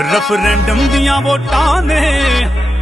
ਰਫਰੈਂਡਮ ਦੀਆਂ ਵੋਟਾਂ ਨੇ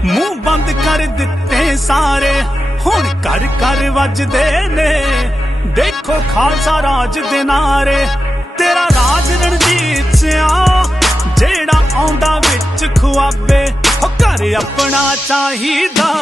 ਮੂੰਹ ਬੰਦ ਕਰ ਦਿੱਤੇ ਸਾਰੇ। ਹੁਣ ਘਰ ਘਰ ਵੱਜਦੇ ਨੇ। ਦੇਖੋ ਖਾਲਸਾ ਰਾਜ ਦੇ ਨਾਰੇ। ਤੇਰਾ ਰਾਜ ਰਣਜੀਤ ਸਿਆ, ਜਿਹੜਾ ਆਉਂਦਾ ਵਿੱਚ ਖੁਆਬੇ ਹੋ ਘਰ ਆਪਣਾ ਚਾਹੀਦਾ।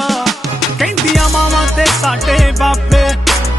ਕਹਿੰਦੀਆਂ ਮਾਵਾਂ ਤੇ ਸਾਡੇ ਬਾਬੇ,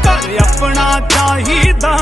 ਘਰ ਆਪਣਾ ਚਾਹੀਦਾ।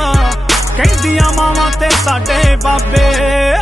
ਕਹਿੰਦੀਆਂ ਮਾਵਾਂ ਤੇ ਸਾਡੇ ਬਾਬੇ।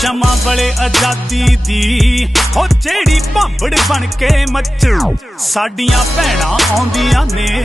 ਸ਼ਮਾ ਬੜੇ ਆਜ਼ਾਦੀ ਦੀ। ਹੋ ਜਿਹੜੀ ਭਾਂਬੜ ਬਣ ਕੇ ਮੱਚੂ, ਸਾਡੀਆਂ ਭੈਣਾਂ ਆਉਂਦੀਆਂ ਨੇ।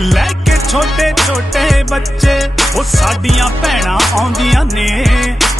ਲੈ ਕੇ ਛੋਟੇ ਛੋਟੇ ਬੱਚੇ ਉਹ ਸਾਡੀਆਂ ਭੈਣਾਂ ਆਉਂਦੀਆਂ ਨੇ।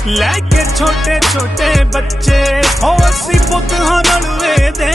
ਲੈ ਕੇ ਛੋਟੇ ਛੋਟੇ ਬੱਚੇ, ਹੋ ਅਸੀਂ ਪੁੱਤਾਂ ਨਾਲ ਵੇਦੇ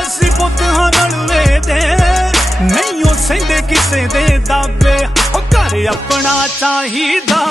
ਅਸੀਂ ਪੁੱਤਾਂ ਨਾਲ ਵੇਦੇ ਨਹੀਂ ਉਹ ਸਹਿੰਦੇ ਕਿਸੇ ਦੇ ਦਾਵੇ ਉਹ ਘਰ ਆਪਣਾ ਚਾਹੀਦਾ।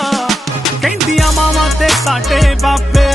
ਕਹਿੰਦੀਆਂ ਮਾਵਾਂ ਤੇ ਸਾਡੇ ਬਾਬੇ,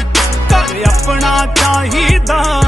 ਘਰ ਆਪਣਾ ਚਾਹੀਦਾ।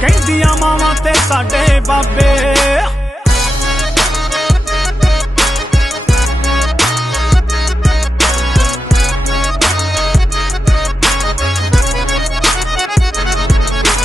ਕਹਿੰਦੀਆਂ ਮਾਵਾਂ ਤੇ ਸਾਡੇ ਬਾਬੇ।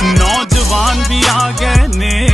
ਨੌਜਵਾਨ ਵੀ ਆ ਗਏ ਨੇ।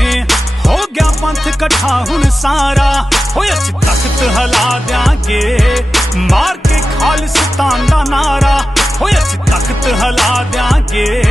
ਹੋ ਗਿਆ ਪੰਥ ਇਕੱਠਾ, ਹੁਣ ਸਾਰਾ। ਹੋਇਆ ਤਖਤ ਹਲਾ ਦਿਆਂਗੇ। ਮਾਰ ਕੇ ਖਾਲਿਸਤਾਨ ਦਾ ਨਾਰਾ। ਹੋਇਆ ਅਸੀਂ ਤਖਤ ਹਲਾ ਦਿਆਂਗੇ।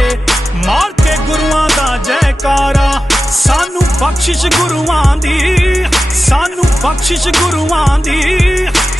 ਮਾਰ ਕੇ ਗੁਰੂਆਂ ਦਾ ਜੈਕਾਰਾ। ਸਾਨੂੰ ਬਖਸ਼ਿਸ਼ ਗੁਰੂਆਂ ਦੀ, ਸਾਨੂੰ ਬਖਸ਼ਿਸ਼ ਗੁਰੂਆਂ ਦੀ।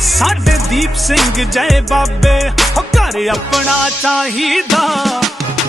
ਸਾਡੇ ਦੀਪ ਸਿੰਘ ਜੈ ਬਾਬੇ ਹੋ ਘਰ ਆਪਣਾ ਚਾਹੀਦਾ।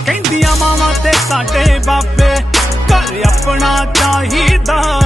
ਕਹਿੰਦੀਆਂ ਮਾਵਾਂ ਤੇ ਸਾਡੇ ਬਾਬੇ, ਘਰ ਆਪਣਾ ਚਾਹੀਦਾ।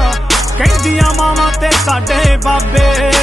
ਕਹਿੰਦੀਆਂ ਮਾਵਾਂ ਤੇ ਸਾਡੇ ਬਾਬੇ।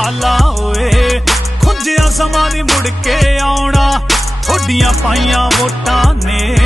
ਜ਼ਿੰਦਕ ਵਾਲਾ ਓਏ। ਖੁੰਝਿਆ ਸਮਾਂ ਨੀ ਮੁੜ ਕੇ ਆਉਣਾ। ਥੋਡੀਆਂ ਪਾਈਆਂ ਵੋਟਾਂ ਨੇ।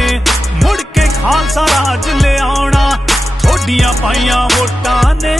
ਮੁੜ ਕੇ ਖਾਲਸਾ ਰਾਜ ਲਿਆਉਣਾ। ਥੋਡੀਆਂ ਪਾਈਆਂ ਵੋਟਾਂ ਨੇ।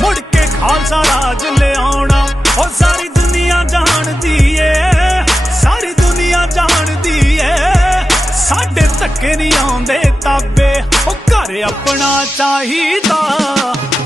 ਮੁੜ ਕੇ ਖਾਲਸਾ ਰਾਜ ਲਿਆਉਣਾ। ਉਹ ਧੱਕੇ ਤਾਬੇ, ਉਹ ਘਰ ਆਪਣਾ ਚਾਹੀਦਾ।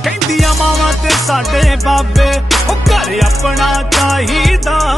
ਕਹਿੰਦੀਆਂ ਮਾਵਾਂ ਤੇ ਸਾਡੇ ਬਾਬੇ, ਉਹ ਘਰ ਆਪਣਾ ਚਾਹੀਦਾ।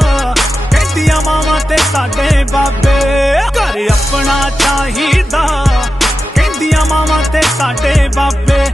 ਕਹਿੰਦੀਆਂ ਮਾਵਾਂ ਤੇ ਸਾਡੇ ਬਾਬੇ ਘਰ ਆਪਣਾ ਚਾਹੀਦਾ। ਕਹਿੰਦੀਆਂ ਮਾਵਾਂ ਤੇ ਸਾਡੇ ਬਾਬੇ,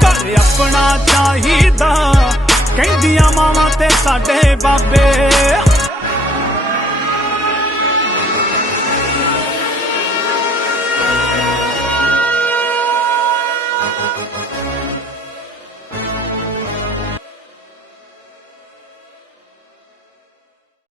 ਘਰ ਆਪਣਾ ਚਾਹੀਦਾ। ਕਹਿੰਦੀਆਂ ਮਾਵਾਂ ਤੇ ਸਾਡੇ ਬਾਬੇ।